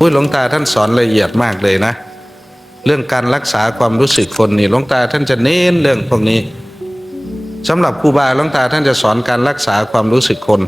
อุ้ยหลวงตาท่านสอนละเอียดมากเลยนะ เรื่องการรักษาความรู้สึกคนนี่หลวงตาท่านจะเน้นเรื่องพวกนี้สำหรับครูบาหลวงตาท่านจะสอนการรักษาความรู้สึกคน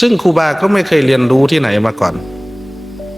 ซึ่งครูบาก็ไม่เคยเรียนรู้ที่ไหนมาก่อน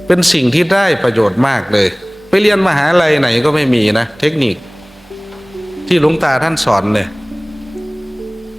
เป็นสิ่งที่ได้ประโยชน์มากเลย ไปเรียนมหาลัยไหนก็ไม่มีนะ เทคนิค ที่หลวงตาท่านสอนเนี่ย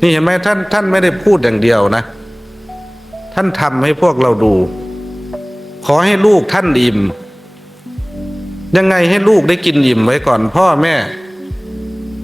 นี่เห็นไหมท่านท่านไม่ได้พูดอย่างเดียวนะ ท่านทำให้พวกเราดู อให้ลูกท่านอิ่ม ยังไงให้ลูกได้กินอิ่มไว้ก่อน พ่อแม่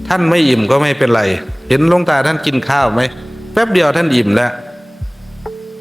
ท่านไม่อิ่มก็ไม่เป็นไร เห็นลงตาท่านกินข้าวไหมแป๊บเดียวท่านอิ่มแล้ว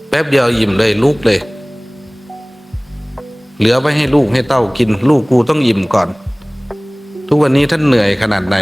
แป๊บเดียวอิ่มเลยลูกเลย เหลือไว้ให้ลูกให้เต้ากิน ลูกกูต้องอิ่มก่อน ทุกวันนี้ท่านเหนื่อยขนาดไหน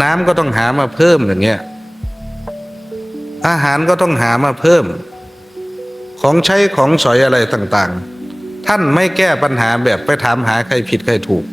น้ำก็ต้องหามาเพิ่มอย่างเงี้ยอาหารก็ต้องหามาเพิ่ม ของใช้ของสอยอะไรต่างๆ ท่านไม่แก้ปัญหาแบบไปถามหาใครผิดใครถูก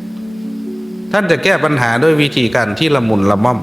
ท่านจะแก้ปัญหาด้วยวิธีการที่ละมุนละม่อม